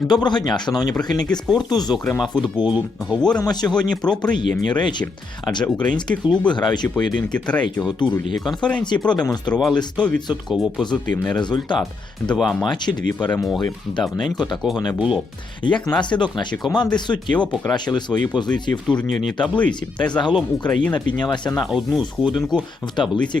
Доброго дня, шановні прихильники спорту, зокрема футболу. Говоримо сьогодні про приємні речі, адже українські клуби, граючи поєдинки третього туру Ліги конференції, продемонстрували 100% позитивний результат: два матчі, дві перемоги. Давненько такого не було. Як наслідок, наші команди суттєво покращили свої позиції в турнірній таблиці, та й загалом Україна піднялася на одну сходинку в таблиці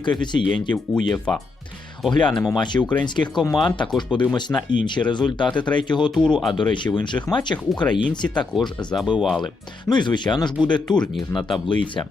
коефіцієнтів УЄФА. Оглянемо матчі українських команд. Також подивимось на інші результати третього туру. А до речі, в інших матчах українці також забивали. Ну і звичайно ж буде турнірна таблиця.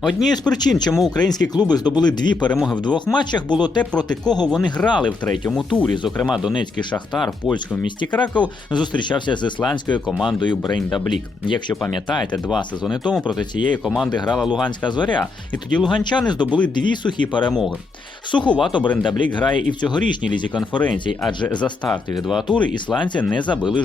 Однією з причин, чому українські клуби здобули дві перемоги в двох матчах, було те, проти кого вони грали в третьому турі. Зокрема, Донецький Шахтар в польському місті Краков зустрічався з ісландською командою Брейндаблік. Якщо пам'ятаєте, два сезони тому проти цієї команди грала Луганська зоря, і тоді луганчани здобули дві сухі перемоги. Суховато Брендаблік грає і в цьогорічній лізі конференції, адже за стартові два тури ісландці не забили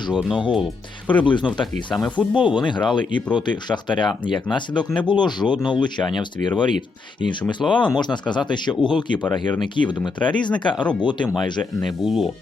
жодного голу. Приблизно в такий самий футбол вони грали і проти Шахтаря. Як наслідок не було жодного влучання в ствір воріт. Іншими словами, можна сказати, що у голкіпера гірників Дмитра Різника роботи майже не було.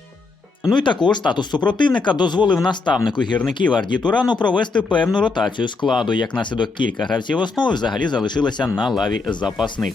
Ну і також статус супротивника дозволив наставнику гірників Арді Турану провести певну ротацію складу. Як наслідок кілька гравців основи взагалі залишилися на лаві запасних.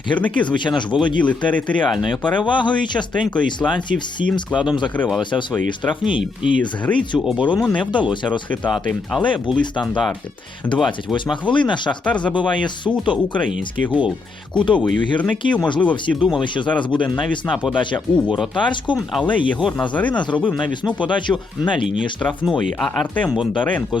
Гірники, звичайно ж, володіли територіальною перевагою, і частенько ісландці всім складом закривалися в своїй штрафній. І з гри цю оборону не вдалося розхитати, але були стандарти. 28 хвилина Шахтар забиває суто український гол. Кутовий у гірників, можливо, всі думали, що зараз буде навісна подача у воротарську, але Єгор Назарина зробив навісну подачу на лінії штрафної. А Артем Бондаренко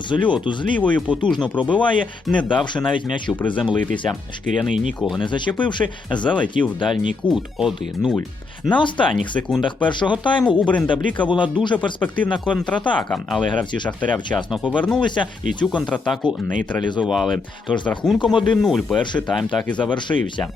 з льоту з лівою потужно пробиває, не давши навіть м'ячу приземлитися. Шкіряний нікого не зачепивши, залетів в дальній кут 1-0. На останніх секундах першого тайму у Брендабліка була дуже перспективна контратака, але гравці Шахтаря вчасно повернулися і цю контратаку нейтралізували. Тож з рахунком 1-0 перший тайм так і завершився.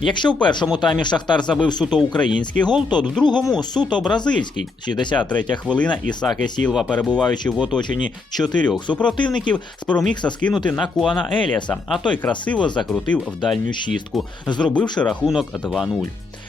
Якщо в першому таймі Шахтар забив суто український гол, то в другому суто бразильський. 63-я хвилина Ісаке Сілва, перебуваючи в оточенні чотирьох супротивників, спромігся скинути на Куана Еліаса, а той красиво закрутив в дальню шістку, зробивши рахунок 2-0.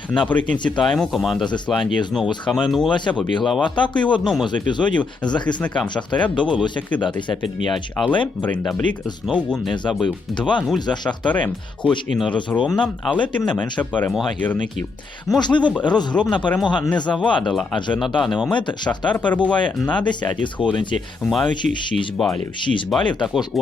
Наприкінці тайму команда з Ісландії знову схаменулася, побігла в атаку, і в одному з епізодів захисникам Шахтаря довелося кидатися під м'яч. Але Бриндаблік знову не забив. 2-0 за Шахтарем, хоч і не розгромна, але тим не менше перемога гірників. Можливо б розгромна перемога не завадила, адже на даний момент Шахтар перебуває на 10-й сходинці, маючи 6 балів. 6 балів також у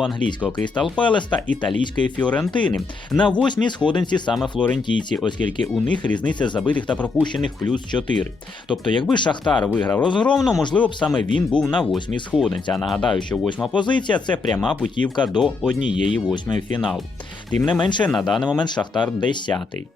англійського Кристал Пелес та італійської Фіорентини. На 8-й сходинці саме флорентійці, оскільки у них різниця забитих та пропущених плюс 4. Тобто, якби Шахтар виграв розгромно, можливо б саме він був на 8-й сходинці. А нагадаю, що восьма позиція це пряма путівка до однієї восьмої фіналу. Тим не менше, на даний момент Шахтар 10-й.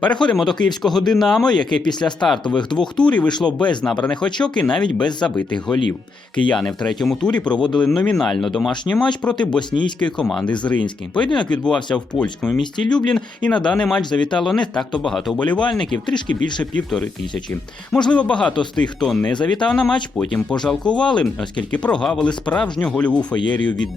Переходимо до київського Динамо, яке після стартових двох турів вийшло без набраних очок і навіть без забитих голів. Кияни в третьому турі проводили номінально домашній матч проти боснійської команди з Ринським. Поєдинок відбувався в польському місті Люблін, і на даний матч завітало не так-то багато вболівальників, трішки більше півтори тисячі. Можливо, багато з тих, хто не завітав на матч, потім пожалкували, оскільки прогавили справжню гольову феєрію від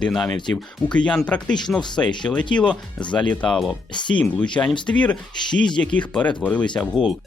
динамівців. У киян практично все, що летіло, залітало. Сім влучань в ствір, шість яких перетворилися в гол.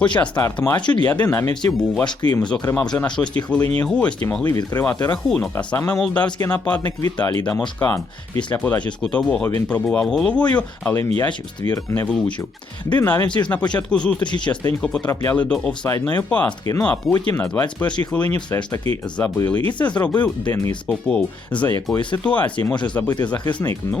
Хоча старт матчу для динамівців був важким. Зокрема, вже на шостій хвилині гості могли відкривати рахунок, а саме молдавський нападник Віталій Дамошкан. Після подачі з кутового він пробував головою, але м'яч в ствір не влучив. Динамівці ж на початку зустрічі частенько потрапляли до офсайдної пастки. Ну а потім на 21-й хвилині все ж таки забили. І це зробив Денис Попов. За якої ситуації може забити захисник? Ну,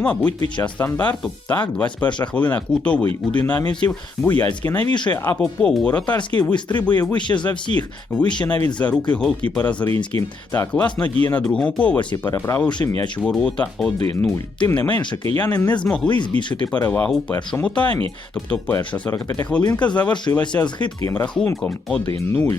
мабуть, під час стандарту. Так, 21 хвилина кутовий у динамівців, Буяльський навішує, а Попов у Воротарський вистрибує вище за всіх, вище навіть за руки голкіпера Зринський. Та класно діє на другому поверсі, переправивши м'яч ворота 1-0. Тим не менше, кияни не змогли збільшити перевагу в першому таймі. Тобто перша 45 хвилинка завершилася з хитким рахунком 1-0.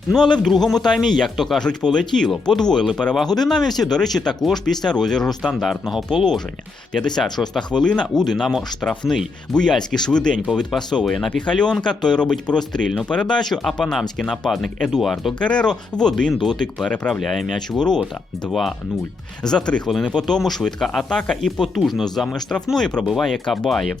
Ну але в другому таймі, як то кажуть, полетіло. Подвоїли перевагу динамівці, до речі, також після розіграшу стандартного положення. 56-та хвилина у Динамо штрафний. Буяльський швиденько відпасовує на піхальонка, той робить прострільну передачу, а панамський нападник Едуардо Гереро в один дотик переправляє м'яч ворота. 2-0. За три хвилини по тому швидка атака і потужно з зами штрафної пробиває Кабаєв.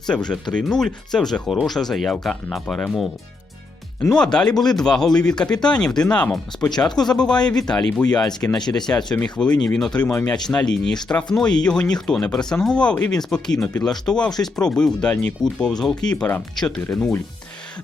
Це вже 3-0, це вже хороша заявка на перемогу. Ну а далі були два голи від капітанів Динамо. Спочатку забиває Віталій Буяльський. На 67-й хвилині він отримав м'яч на лінії штрафної. Його ніхто не пресингував, і він спокійно підлаштувавшись, пробив дальній кут повз голкіпера 4-0.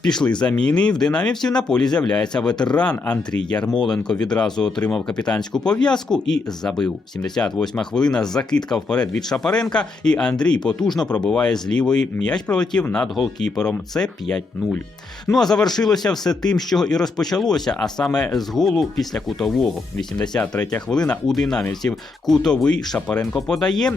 Пішли заміни. В динамівців на полі з'являється ветеран Андрій Ярмоленко. Відразу отримав капітанську пов'язку і забив. 78-ма хвилина закидка вперед від Шапаренка, і Андрій потужно пробиває з лівої. М'яч пролетів над голкіпером. Це 5-0. Ну а завершилося все тим, чого і розпочалося, а саме з голу після кутового. 83-я хвилина у динамівців. Кутовий Шапаренко подає,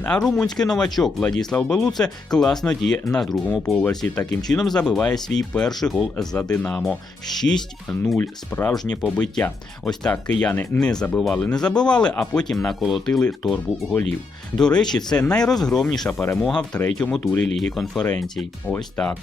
а румунський новачок Владіслав Белуце класно діє на другому поверсі. Таким чином забиває свій перший гол за Динамо. 6-0. Справжнє побиття. Ось так кияни не забивали, не забивали, а потім наколотили торбу голів. До речі, це найрозгромніша перемога в третьому турі Ліги конференцій. Ось так.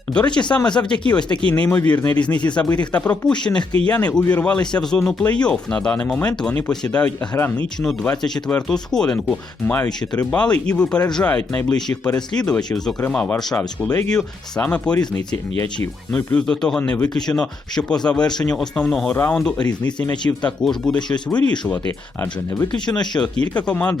До речі, саме завдяки ось такій неймовірній різниці забитих та пропущених кияни увірвалися в зону плей-офф. На даний момент вони посідають граничну 24-ту сходинку, маючи три бали і випереджають найближчих переслідувачів, зокрема Варшавську легію, саме по різниці м'ячів. Ну і плюс до того не виключено, що по завершенню основного раунду різниця м'ячів також буде щось вирішувати, адже не виключено, що кілька команд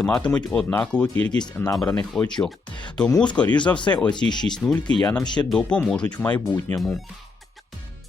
матимуть однакову кількість набраних очок. Тому, скоріш за все, оці 6-0 киянам ще допоможуть в майбутньому.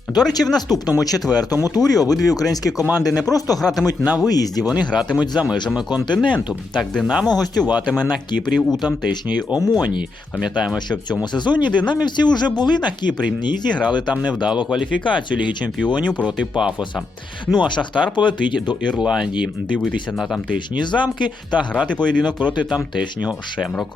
До речі, в наступному четвертому турі обидві українські команди не просто гратимуть на виїзді, вони гратимуть за межами континенту. Так Динамо гостюватиме на Кіпрі у тамтешньої Омонії. Пам'ятаємо, що в цьому сезоні динамівці вже були на Кіпрі і зіграли там невдалу кваліфікацію Ліги Чемпіонів проти Пафоса. Ну а Шахтар полетить до Ірландії, дивитися на тамтешні замки та грати поєдинок проти тамтешнього Шемрок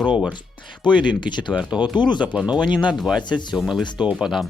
Роверс. Поєдинки четвертого туру заплановані на 27 листопада.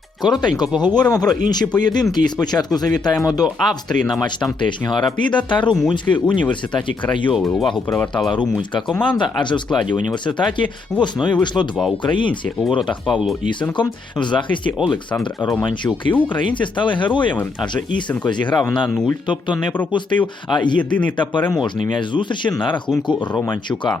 Коротенько поговоримо про інші поєдинки і спочатку завітаємо до Австрії на матч тамтешнього Арапіда та румунської університеті Крайови. Увагу привертала румунська команда, адже в складі університеті в основі вийшло два українці. У воротах Павло Ісенко, в захисті Олександр Романчук. І українці стали героями, адже Ісенко зіграв на нуль, тобто не пропустив. А єдиний та переможний м'яч зустрічі на рахунку Романчука.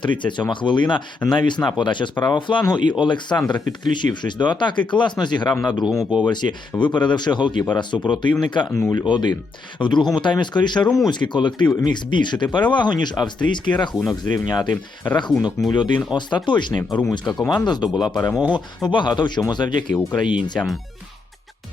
37 хвилина. Навісна подача з правого флангу, і Олександр, підключившись до атаки, класно зіграв на другому поверсі, випередивши голкіпера супротивника 0-1. В другому таймі скоріше румунський колектив міг збільшити перевагу, ніж австрійський рахунок зрівняти. Рахунок 0-1 остаточний. Румунська команда здобула перемогу багато в чому завдяки українцям.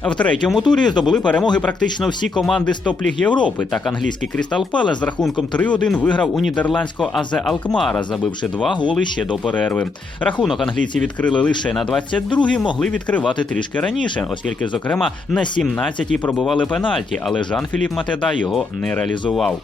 В третьому турі здобули перемоги практично всі команди з топ-ліг Європи. Так англійський Крістал Пелес з рахунком 3-1 виграв у нідерландського Азе Алкмара, забивши два голи ще до перерви. Рахунок англійці відкрили лише на 22-й, могли відкривати трішки раніше, оскільки, зокрема, на 17-й пробивали пенальті, але Жан-Філіп Матеда його не реалізував.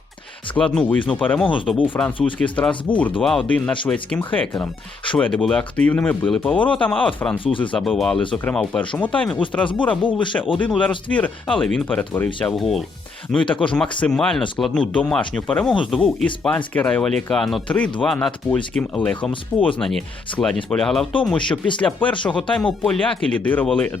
Складну виїзну перемогу здобув французький Страсбур 2-1 над шведським хекеном. Шведи були активними, били поворотам, а от французи забивали. Зокрема, в першому таймі у Страсбура був лише один удар в ствір, але він перетворився в гол. Ну і також максимально складну домашню перемогу здобув іспанський Райо Валікано 3-2 над польським Лехом з Познані. Складність полягала в тому, що після першого тайму поляки лідирували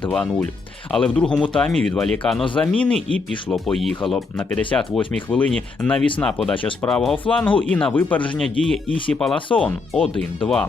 2-0. Але в другому таймі від Валікано заміни і пішло-поїхало. На 58-й хвилині навісна подача з правого флангу і на випередження діє Ісі Паласон 1-2.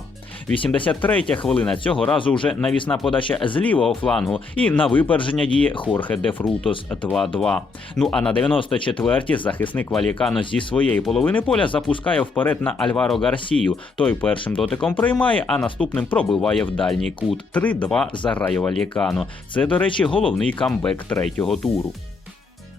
83-я хвилина цього разу вже навісна подача з лівого флангу і на випередження діє Хорхе де Фрутос 2-2. Ну а на 94-й захисник Валікано зі своєї половини поля запускає вперед на Альваро Гарсію. Той першим дотиком приймає, а наступним пробиває в дальній кут. 3-2 за Райо Валікано. Це, до речі, головний камбек третього туру.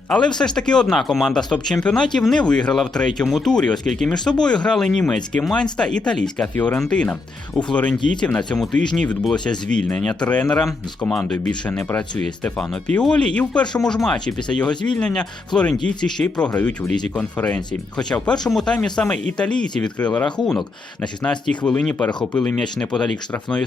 Але все ж таки одна команда з топ-чемпіонатів не виграла в третьому турі, оскільки між собою грали німецький Майнц та італійська Фіорентина. У флорентійців на цьому тижні відбулося звільнення тренера. З командою більше не працює Стефано Піолі, і в першому ж матчі після його звільнення флорентійці ще й програють в лізі конференції. Хоча в першому таймі саме італійці відкрили рахунок. На 16-й хвилині перехопили м'яч неподалік штрафної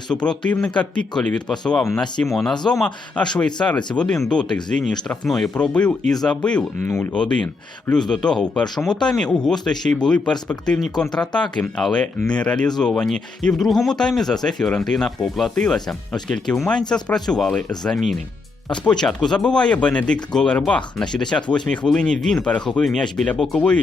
супротивника. Пікколі відпасував на Сімона Зома, а швейцарець в один дотик з лінії штрафної пробив і забив 0-1. Плюс до того, в першому таймі у гостей ще й були перспективні контратаки, але не реалізовані. І в другому таймі за це Фіорентина поплатилася, оскільки в Майнця спрацювали заміни. Спочатку забиває Бенедикт Голербах. На 68-й хвилині він перехопив м'яч біля бокової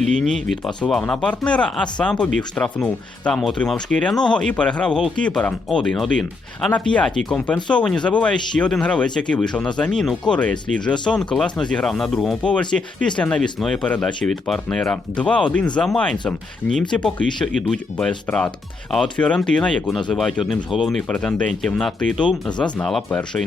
лінії, відпасував на партнера, а сам побіг штрафну. Там отримав шкіряного і переграв голкіпера 1-1. А на п'ятій компенсовані забиває ще один гравець, який вийшов на заміну. Кореєць Лі Джесон класно зіграв на другому поверсі після навісної передачі від партнера. 2-1 за Майнцем. Німці поки що ідуть без втрат. А от Фіорентина, яку називають одним з головних претендентів на титул, зазнала першої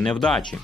невдачі.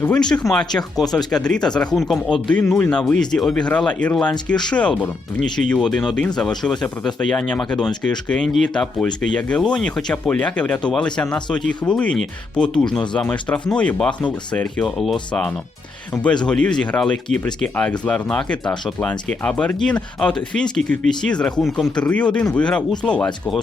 В інших матчах Косовська дріта з рахунком 1-0 на виїзді обіграла ірландський Шелбурн. В нічию 1-1 завершилося протистояння македонської Шкендії та польської Ягелоні, хоча поляки врятувалися на сотій хвилині. Потужно за штрафної бахнув Серхіо Лосано. Без голів зіграли кіпрські Аекс Ларнаки та шотландський Абердін. А от фінський QPC з рахунком 3-1 виграв у словацького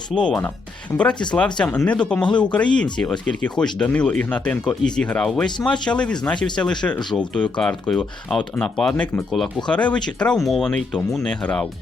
Слована. Братіславцям не допомогли українці, оскільки, хоч Данило Ігнатенко і зіграв весь матч, але відзначився лише жовтою карткою. А от нападник Микола Кухаревич травмований, тому не грав.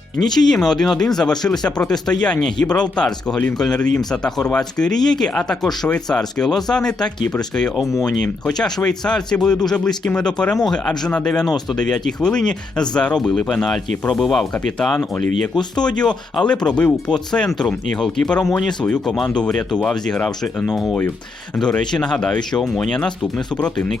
Нічиїми 1-1 завершилися протистояння гібралтарського Лінкольн Рімса та хорватської Рієки, а також швейцарської Лозани та кіпрської Омоні. Хоча швейцарці були дуже близькими до перемоги, адже на 99-й хвилині заробили пенальті. Пробивав капітан Олів'є Кустодіо, але пробив по центру. І голкіпер Омоні свою команду врятував, зігравши ногою. До речі, нагадаю, що Омонія наступний супротивник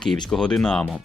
київського Динамо.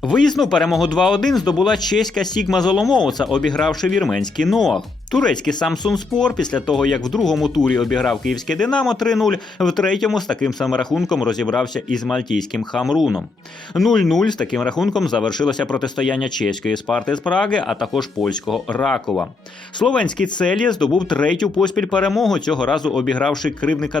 Виїзну перемогу 2-1 здобула чеська Сігма Золомоуца, обігравши вірменський Ноах. Турецький Самсун Спор після того, як в другому турі обіграв київське Динамо 3-0, в третьому з таким самим рахунком розібрався із мальтійським Хамруном. 0-0 з таким рахунком завершилося протистояння чеської Спарти з Праги, а також польського Ракова. Словенський Целія здобув третю поспіль перемогу, цього разу обігравши кривника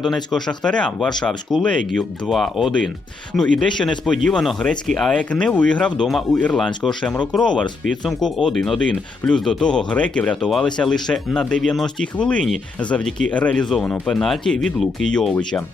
донецького шахтаря Варшавську легію 2-1. Ну і дещо несподівано грецький АЕК не виграв дома у ірландського Шемрок Ровер з підсумку 1-1. Плюс до того греки врятувалися лише на 90-й хвилині завдяки реалізованому пенальті від Луки Йовича.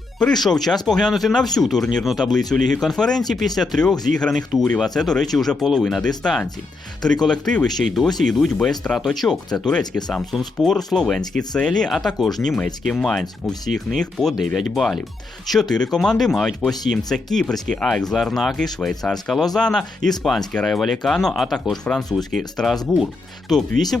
Прийшов час поглянути на всю турнірну таблицю Ліги конференцій після трьох зіграних турів. А це, до речі, вже половина дистанції. Три колективи ще й досі йдуть без страт очок. Це турецький Самсун Спор, словенський Целі, а також німецький Майнц. У всіх них по 9 балів. Чотири команди мають по 7. Це кіпрський Аекс Ларнаки, швейцарська Лозана, іспанський Рай Валікано, а також французький Страсбур. Топ 8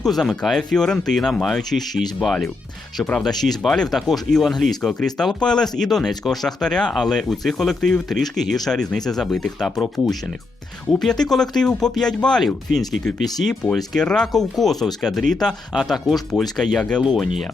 замикає Фіорентина, маючи 6 балів. Щоправда, 6 балів також і у англійського Крістал Пелес, і Донецького Шахтаря, але у цих колективів трішки гірша різниця забитих та пропущених. У п'яти колективів по 5 балів: фінський QPC, польський Раков, Косовська Дріта, а також польська Ягелонія.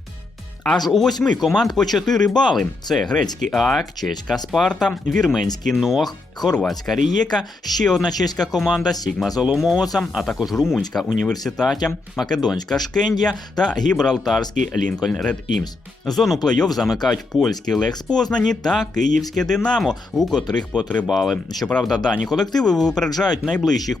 Аж у восьми команд по 4 бали: це грецький ААК, чеська Спарта, вірменський Ног, хорватська Рієка, ще одна чеська команда Сігма Золомоуса, а також румунська університатя, македонська Шкендія та гібралтарський Лінкольн Ред Імс. Зону плей-офф замикають польський Лекс Познані та київське Динамо, у котрих по 3 бали. Щоправда, дані колективи випереджають найближчих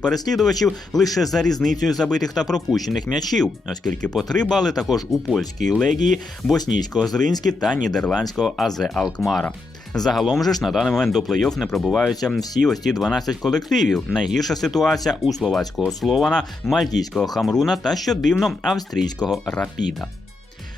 переслідувачів лише за різницею забитих та пропущених м'ячів, оскільки по 3 бали також у польській легії, боснійського Зринські та нідерландського Азе Алкмара. Загалом же ж на даний момент до плей-офф не пробуваються всі ось ці 12 колективів. Найгірша ситуація у словацького Слована, мальтійського Хамруна та що дивно австрійського Рапіда.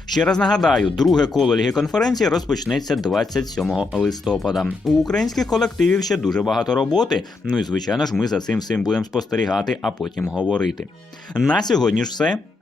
Ще раз нагадаю, друге коло Ліги конференції розпочнеться 27 листопада. У українських колективів ще дуже багато роботи. Ну і звичайно ж, ми за цим всім будемо спостерігати, а потім говорити. На сьогодні ж все.